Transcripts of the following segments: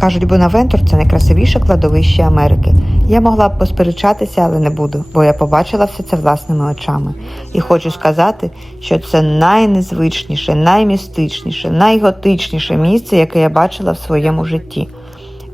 Кажуть, Бонавентур це найкрасивіше кладовище Америки. Я могла б посперечатися, але не буду, бо я побачила все це власними очами. І хочу сказати, що це найнезвичніше, наймістичніше, найготичніше місце, яке я бачила в своєму житті.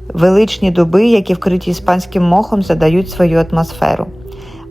Величні дуби, які вкриті іспанським мохом, задають свою атмосферу.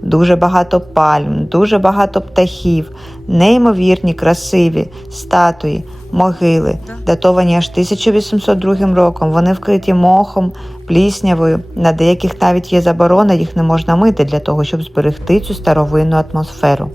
Дуже багато пальм, дуже багато птахів, неймовірні, красиві статуї, могили, датовані аж 1802 роком. Вони вкриті мохом, пліснявою. На деяких навіть є заборона, їх не можна мити для того, щоб зберегти цю старовинну атмосферу.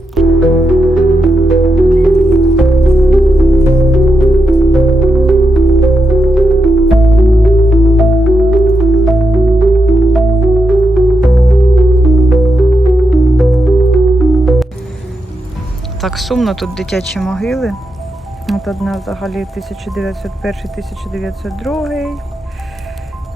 Так сумно тут дитячі могили. От одна взагалі 1901-1902.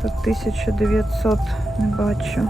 Тут 1900, не бачу.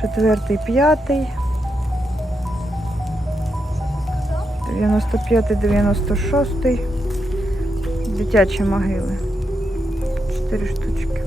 Четвертий, п'ятий. 95, 96. Дитячі могили. Чотири штучки.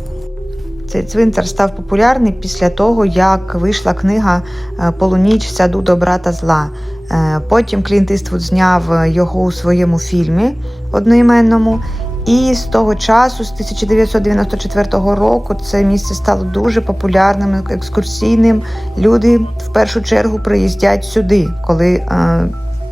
Цей цвинтар став популярний після того, як вийшла книга е, Полуніч в саду добра та зла. Е, Потім Клінт Іствуд зняв його у своєму фільмі одноіменному. І з того часу, з 1994 року, це місце стало дуже популярним, екскурсійним. Люди в першу чергу приїздять сюди, коли е,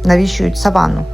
навіщують саванну.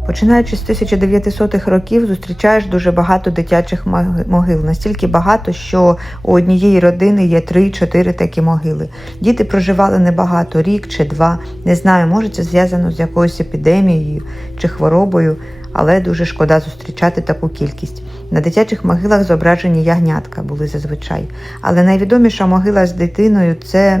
Починаючи з 1900-х років, зустрічаєш дуже багато дитячих могил. Настільки багато, що у однієї родини є 3-4 такі могили. Діти проживали небагато, рік чи два. Не знаю, може це зв'язано з якоюсь епідемією чи хворобою, але дуже шкода зустрічати таку кількість. На дитячих могилах зображені ягнятка були зазвичай. Але найвідоміша могила з дитиною це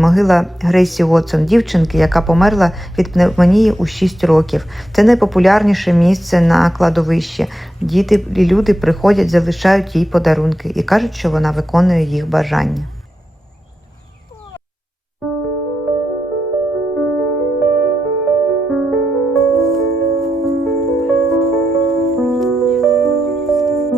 могила Грейсі Уотсон, дівчинки, яка померла від пневмонії у 6 років. Це найпопулярніше місце на кладовищі. Діти і люди приходять, залишають їй подарунки і кажуть, що вона виконує їх бажання.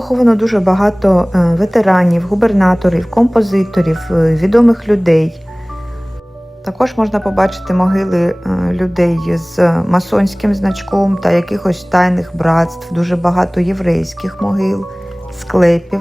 Поховано дуже багато е, ветеранів, губернаторів, композиторів, е, відомих людей. Також можна побачити могили е, людей з масонським значком та якихось тайних братств, дуже багато єврейських могил, склепів.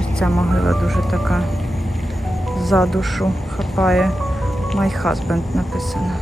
Ось ця могила дуже така за душу хапає. My husband написано.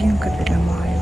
Жінка біля могили.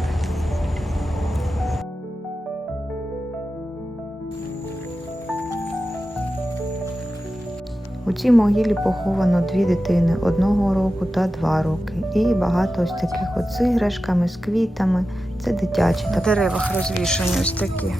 У цій могилі поховано дві дитини одного року та два роки. І багато ось таких от з іграшками, з квітами. Це дитячі. На деревах розвішані ось такі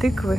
тикви.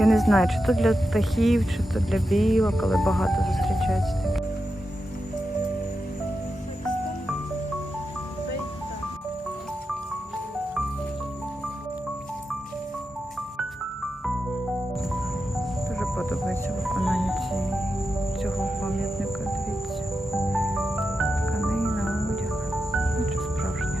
Я не знаю, чи то для птахів, чи то для білок, але багато зустрічається таке.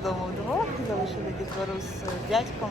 Втекли з дому вдвох, залишили дітвору з дядьком.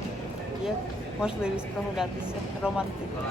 Є можливість прогулятися романтично.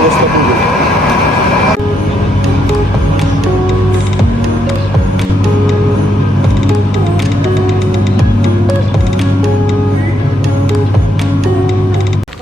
Просто буде.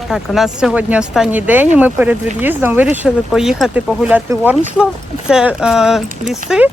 Так, у нас сьогодні останній день. і Ми перед від'їздом вирішили поїхати погуляти в Ормсло. Це е, ліси,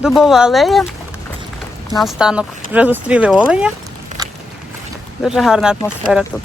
Дубова алея. Наостанок вже зустріли оленя. Дуже гарна атмосфера тут.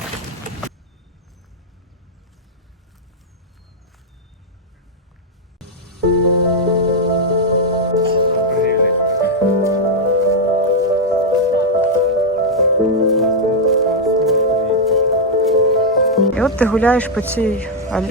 Ти гуляєш по цій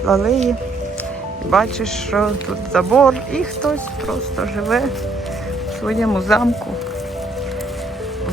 алеї і бачиш, що тут забор, і хтось просто живе в своєму замку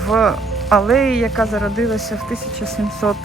в алеї, яка зародилася в 1700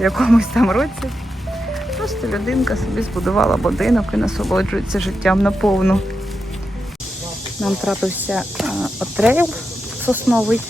якомусь там році. Просто людинка собі збудувала будинок і насолоджується життям наповну. Нам трапився е, отрейл сосновий.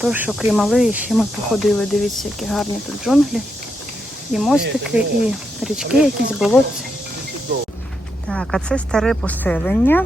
Тож, окрім алеї, ще ми походили. Дивіться, які гарні тут джунглі. І мостики, і річки, якісь болотці. Так, а це старе поселення.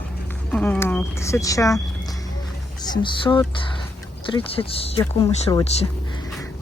М, 1730 якомусь році.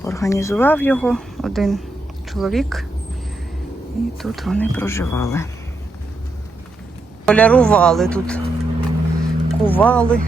Організував його один чоловік. І тут вони проживали. Полярували тут, кували.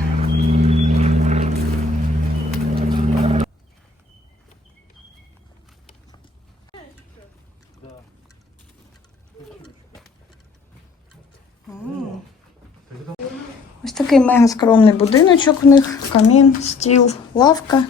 Такий мега скромний будиночок в них. Камін, стіл, лавка,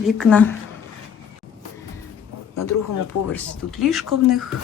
вікна. На другому поверсі тут ліжко в них.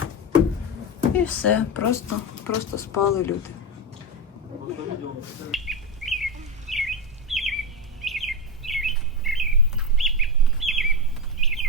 І все. Просто, просто спали люди.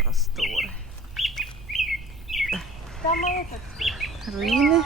Простори. Руїни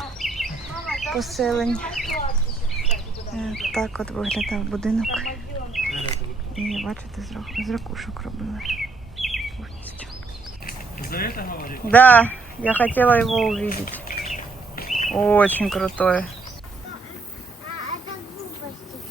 поселень. Е, Так от виглядав будинок. І бачите, з, рак- з ракушок робили. Повністю. Да, я хотела его увидеть. Очень крутое.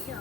Я